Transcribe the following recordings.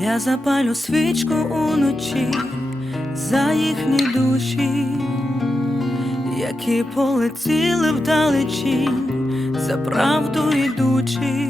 Я запалю свічку уночі за їхні душі, які полетіли вдалечінь, за правду йдучи,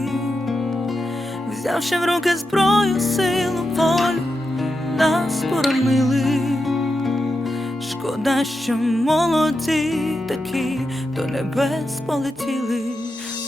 взявши в руки зброю, силу, волю, нас поронили. Шкода, що молоді такі до небес полетіли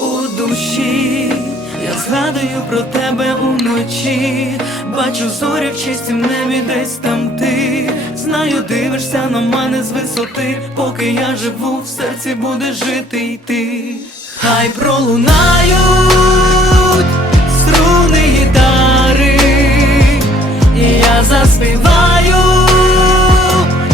у душі. Згадую про тебе уночі, бачу зорі в чистім небі, десь там ти. Знаю, дивишся на мене з висоти, поки я живу, в серці буде жити й ти. Хай пролунають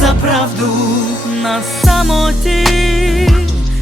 за правду на самоті,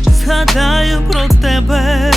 згадаю про тебе,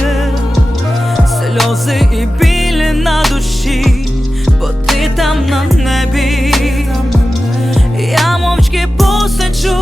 сльози і білі на душі, бо ти там на небі. Я мовчки посиджу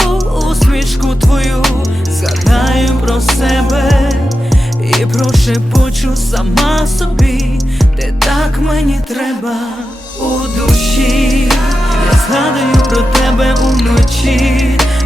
усмішку твою, згадаю про себе і прошепочу сама собі, ти так мені треба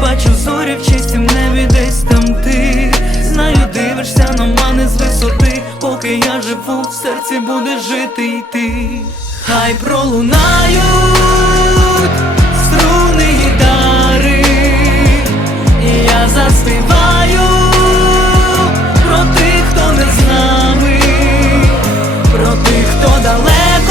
бачу зорі в чистім небі, десь там ти. Знаю, дивишся на мене з висоти, поки я живу, в серці буде жити й ти. Хай пролунають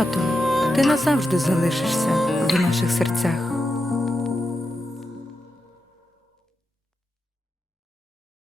Тату, ти назавжди залишишся в наших серцях.